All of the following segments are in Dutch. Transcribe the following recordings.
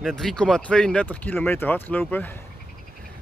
Net 3,32 kilometer hard gelopen.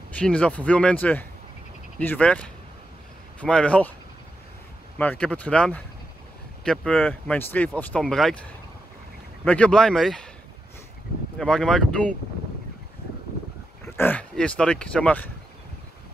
Misschien is dat voor veel mensen niet zo ver. Voor mij wel. Maar ik heb het gedaan. Ik heb uh, mijn streefafstand bereikt. Daar ben ik heel blij mee. Ja, waar ik naar op doel is dat ik zeg maar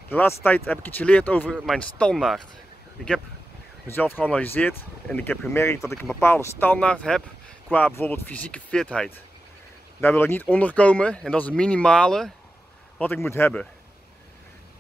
de laatste tijd heb ik iets geleerd over mijn standaard. Ik heb mezelf geanalyseerd en ik heb gemerkt dat ik een bepaalde standaard heb qua bijvoorbeeld fysieke fitheid. Daar wil ik niet onder komen en dat is het minimale wat ik moet hebben.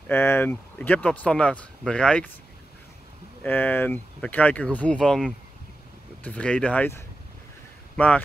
En ik heb dat standaard bereikt en dan krijg ik een gevoel van tevredenheid. Maar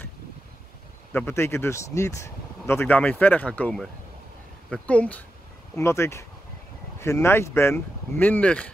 dat betekent dus niet dat ik daarmee verder ga komen. Dat komt omdat ik geneigd ben minder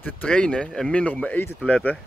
te trainen en minder op mijn eten te letten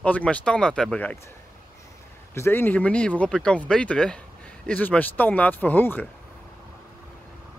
als ik mijn standaard heb bereikt. Dus de enige manier waarop ik kan verbeteren is dus mijn standaard verhogen.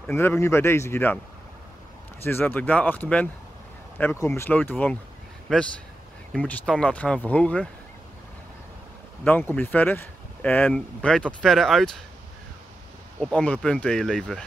En dat heb ik nu bij deze gedaan. Sinds dat ik daar achter ben, heb ik gewoon besloten van Wes, je moet je standaard gaan verhogen. Dan kom je verder en breid dat verder uit op andere punten in je leven.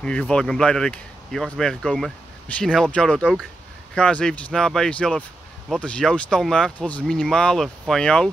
In ieder geval, ik ben blij dat ik hier achter ben gekomen. Misschien helpt jou dat ook. Ga eens eventjes na bij jezelf. Wat is jouw standaard? Wat is het minimale van jou?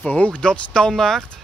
Verhoog dat standaard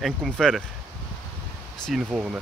en kom verder. Zie je in de volgende.